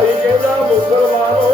ਕਲੀ ਘਰਾਰੀ ਕਹਿੰਦਾ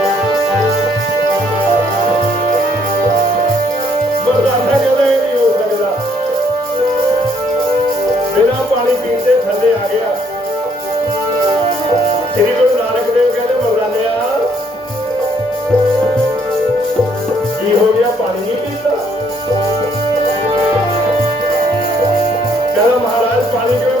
त्याला महाराज पालिका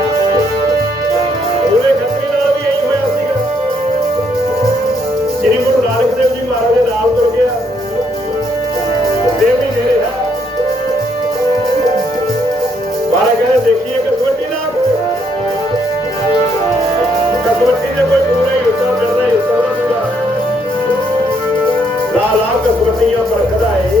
ਹਾਲਾਤ ਕਸਵਟੀਆਂ ਪਰਖਦਾ ਏ।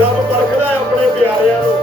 ਰੱਬ ਪਰਖਦਾ ਆਪਣੇ ਪਿਆਰਿਆਂ ਨੂੰ।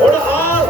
ਹੁਣ ਆਹ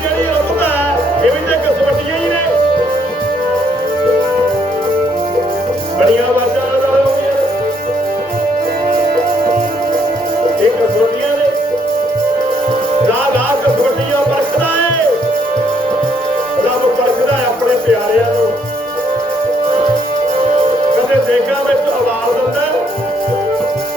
ਜਿਹੜੀ ਰੁੱਤ ਇਹ ਵੀ ਤੇ ਕਸਵਟੀਆਂ ਹੀ ਨੇ। ਬੜੀਆਂ ਵਾਰ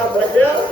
olhar para.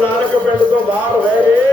na área que o Pedro Zambaro, velho.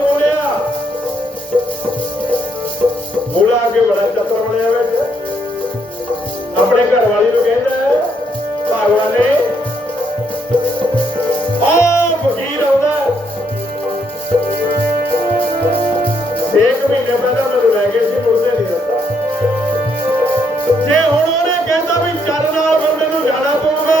জানাব না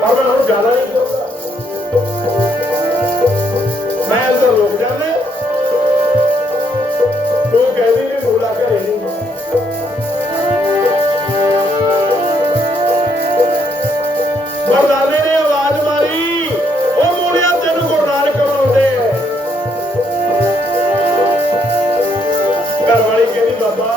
কারণ আমি জানাই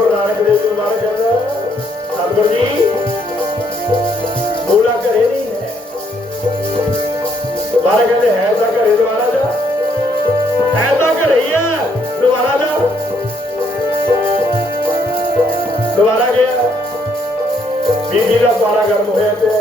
ਆ ਨਾਨਕ ਦੇਵ ਜੀ ਮਾਰੇ ਕਹਿੰਦਾ ਸਤਿਗੁਰੂ ਜੀ ਮੂਲਾ ਘਰੇ ਨਹੀਂ ਹੈ। ਮਾਰੇ ਕਹਿੰਦੇ, ਹੈ ਤਾਂ ਘਰੇ, ਦੁਬਾਰਾ ਜਾ। ਹੈ ਤਾਂ ਘਰੇ ਹੀ ਹੈ ਦੁਬਾਰਾ ਜਾ। ਦੁਬਾਰਾ ਗਿਆ। ਬੀਬੀ ਦਾ ਪਾਰਾ ਗਰਮ ਹੋਇਆ ਪਿਆ।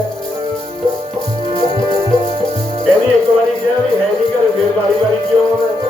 ਕਹਿੰਦੀ, ਇੱਕ ਵਾਰੀ ਕਿਹਾ ਵੀ ਹੈ ਨਹੀਂ ਘਰੇ, ਫੇਰ ਵਾਰੀ ਵਾਰੀ ਕਿਉਂ ਆਉਣਾ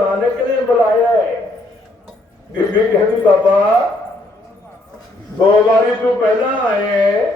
ਨਾਨਕ ਨੇ ਬੁਲਾਇਆ ਹੈ। ਬੀਬੀ ਕਹਿੰਦੀ, ਬਾਬਾ, ਦੋ ਵਾਰੀ ਤੂੰ ਪਹਿਲਾਂ ਆਏ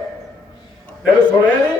ਤੈਨੂੰ ਸੁਣਿਆ ਨਹੀਂ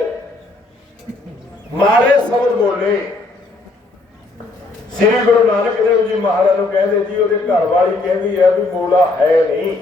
ਮਾਰੇ ਸ਼ਬਦ ਬੋਲੇ। ਸ੍ਰੀ ਗੁਰੂ ਨਾਨਕ ਦੇਵ ਜੀ ਮਹਾਰਾਜ ਨੂੰ ਕਹਿੰਦੇ ਜੀ, ਉਹਦੇ ਘਰ ਵਾਲੀ ਕਹਿੰਦੀ ਹੈ ਵੀ ਮੋਲਾ ਹੈ ਨਹੀਂ।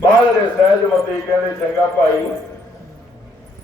ਮਹਾਰਾਜ ਦੇ ਸਹਿਜਮਤੀ ਕਹਿੰਦੇ, ਚੰਗਾ ਭਾਈ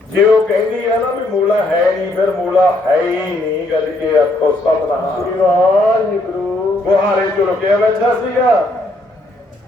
ਜੇ ਉਹ ਕਹਿੰਦੀ ਹੈ ਨਾ ਵੀ ਮੂਲਾ ਹੈ ਨਹੀਂ ਫਿਰ ਮੂਲਾ ਹੈ ਹੀ ਨਹੀਂ ਗੱਲ ਕੇ ਆਖੋ ਸਤਨਾਮ। ਸ੍ਰੀ ਵਾਹਿਗੁਰੂ। ਗੁਹਾਰੇ ਚ ਲੁਕਿਆ ਬੈਠਾ ਸੀਗਾ।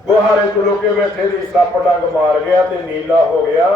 ਗੁਹਾਰੇ ਚ ਲੁਕੇ ਬੈਠੇ ਦੀ ਸੱਪ ਡੰਗ ਮਾਰ ਗਿਆ ਤੇ ਨੀਲਾ ਹੋ ਗਿਆ।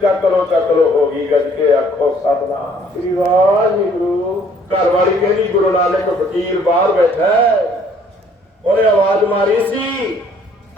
ਚੱਕ ਲੋ ਚੱਕ ਲੋ ਹੋ ਗਈ ਗੱਜ ਕੇ ਆਖੋ ਸਤਨਾਮ। ਸ੍ਰੀ ਵਾਹਿਗੁਰੂ। ਘਰ ਵਾਲੀ ਕਹਿੰਦੀ ਗੁਰੂ ਨਾਨਕ ਫਕੀਰ ਬਾਹਰ ਬੈਠਾ ਹੈ। ਉਹਨੇ ਆਵਾਜ਼ ਮਾਰੀ ਸੀ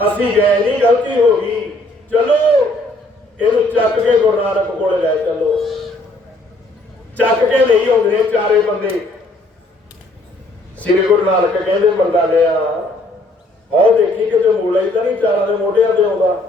ਅਸੀਂ ਗਏ ਨਹੀਂ ਗਲਤੀ ਹੋ ਗਈ। ਚਲੋ ਇਹਨੂੰ ਚੱਕ ਕੇ ਗੁਰੂ ਨਾਨਕ ਕੋਲੇ ਲੈ ਚੱਲੋ। ਚੱਕ ਕੇ ਨਹੀਂ ਆਉਂਦੇ ਚਾਰੇ ਬੰਦੇ। ਸ੍ਰੀ ਗੁਰੂ ਨਾਨਕ ਕਹਿੰਦੇ ਬੰਦਾ ਲਿਆ। ਉਹ ਦੇਖੀ ਕਿ ਮੂਲਾ ਹੀ ਤਾਂ ਨਹੀਂ ਚਾਰਾਂ ਦੇ ਮੋਢਿਆਂ ਤੇ ਆਉਂਦਾ।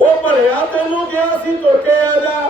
ਉਹ ਭਲਿਆ ਤੈਨੂੰ ਕਿਹਾ ਸੀ ਤੁਰ ਕੇ ਆ ਜਾ।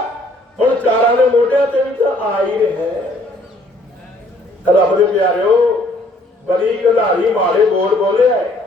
ਹੁਣ ਚਾਰਾਂ ਦੇ ਮੋਢਿਆਂ ਤੇ ਵੀ ਤਾਂ ਆ ਹੀ ਰਿਹਾ। ਰੱਬ ਦੇ ਪਿਆਰਿਓ, ਬੜੀ ਕਢਾਈ ਮਾੜੇ ਬੋਲ ਬੋਲਿਆ।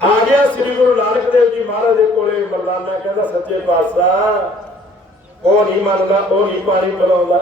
ਆ ਗਿਆ ਸ੍ਰੀ ਗੁਰੂ ਨਾਨਕ ਦੇਵ ਜੀ ਮਹਾਰਾਜ ਦੇ ਕੋਲੇ ਮਰਦਾਨਾ ਕਹਿੰਦਾ ਸੱਚੇ ਪਾਤਸ਼ਾਹ ਉਹ ਨਹੀਂ ਮੰਨਦਾ ਉਹ ਨਹੀਂ ਪਾਣੀ ਪਿਲਾਉਂਦਾ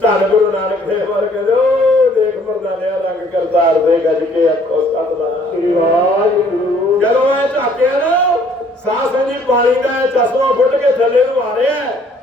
ਧੰਨ ਗੁਰੂ ਨਾਨਕ ਦੇਵ ਵਾਰ ਕਹਿੰਦੇ ਉਹ ਦੇਖ ਮਰਦਾਨਿਆ ਰੰਗ ਕਰਤਾਰ ਦੇ ਗੱਜ ਕੇ ਅੱਖੋਂ ਸਤਦਾ ਸ੍ਰੀ ਵਾਹਿਗੁਰੂ ਜਦੋਂ ਇਹ ਝਾਕਿਆ ਨਾ ਸਾਹ ਸੰਜੀ ਪਾਣੀ ਦਾ ਚਸ਼ਮਾ ਫੁੱਟ ਕੇ ਥੱਲੇ ਨੂੰ ਆ ਰਿਹਾ ਹੈ।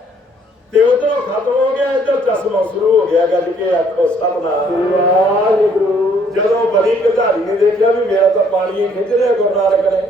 ਤੇ ਉਧਰੋਂ ਖਤਮ ਹੋ ਗਿਆ ਇੱਧਰ ਚਸ਼ਮਾ ਸ਼ੁਰੂ ਹੋ ਗਿਆ ਗੱਜ ਕੇ ਅੱਖੋਂ ਸਤਨਾ ਸ੍ਰੀ ਵਾਹਿਗੁਰੂ। ਜਦੋਂ ਬਲੀ ਕਧਾਰੀ ਨੇ ਦੇਖਿਆ ਵੀ ਮੇਰਾ ਤਾਂ ਪਾਣੀ ਹੀ ਖਿੱਚ ਰਿਹਾ ਗੁਰੂ ਨਾਨਕ ਨੇ।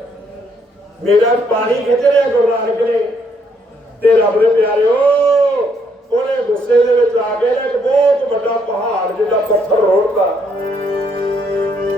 ਮੇਰਾ ਪਾਣੀ ਖਿੱਚ ਰਿਹਾ ਗੁਰੂ ਨਾਨਕ ਨੇ। ਤੇ ਰੱਬ ਦੇ ਪਿਆਰਿਓ ਉਹਨੇ ਗੁੱਸੇ ਦੇ ਵਿੱਚ ਆ ਕੇ ਇੱਕ ਬਹੁਤ ਵੱਡਾ ਪਹਾੜ ਜਿਹੜਾ ਪੱਥਰ ਰੋੜਦਾ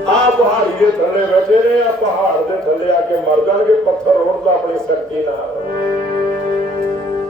ਆ ਪਹਾੜੀ ਦੇ ਥੱਲੇ ਬੈਠੇ ਨੇ ਆ ਪਹਾੜ ਦੇ ਥੱਲੇ ਆ ਕੇ ਮਰ ਜਾਣਗੇ ਪੱਥਰ ਰੋੜਦਾ ਆਪਣੀ ਸ਼ਕਤੀ ਨਾਲ।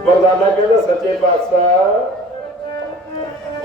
ਮਰਦਾਨਾ ਕਹਿੰਦਾ ਸੱਚੇ ਪਾਤਸ਼ਾਹ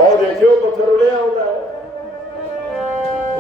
ਉਹ ਦੇਖਿਓ ਪੱਥਰ ਉੜਿਆ ਆਉਂਦਾ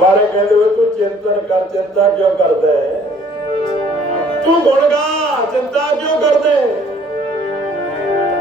ਮਾਰੇ ਕਹਿੰਦੇ ਓਏ ਤੂੰ ਚਿੰਤਨ ਕਰ, ਚਿੰਤਾ ਕਿਉਂ ਕਰਦਾ ਹੈ? ਤੂੰ ਗੁਣ ਚਿੰਤਾ ਕਿਉਂ ਕਰਦੇ?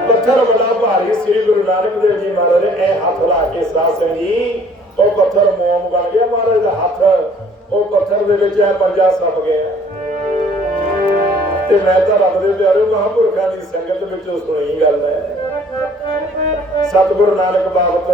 ਪੱਥਰ ਬੜਾ ਭਾਰੀ ਸ੍ਰੀ ਗੁਰੂ ਨਾਨਕ ਦੇਵ ਜੀ ਮਹਾਰਾਜ ਨੇ ਇਹ ਹੱਥ ਲਾ ਕੇ ਸਾਸਣ ਜੀ, ਉਹ ਪੱਥਰ ਮੋਮ ਬਣ ਗਿਆ। ਮਹਾਰਾਜ ਦਾ ਹੱਥ, ਉਹ ਪੱਥਰ ਦੇ ਵਿੱਚ ਇਹ ਪੰਜਾ ਸੱਪ ਗਿਆ। ਤੇ ਮੈਂ ਤਾਂ ਰੱਬ ਦੇ ਪਿਆਰੇ ਮਹਾਂਪੁਰਖਾਂ ਦੀ ਸੰਗਤ ਵਿੱਚੋਂ ਸੁਣੀ ਗੱਲ ਹੈ। ਸਤਿਗੁਰੂ ਨਾਨਕ ਬਾਬਤ।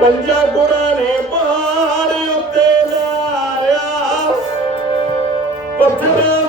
ਪੰਜਾ ਗੁਰਾਂ ਨੇ ਪਹਾੜ ਉੱਤੇ ਲਾਇਆ ਪੱਥਰ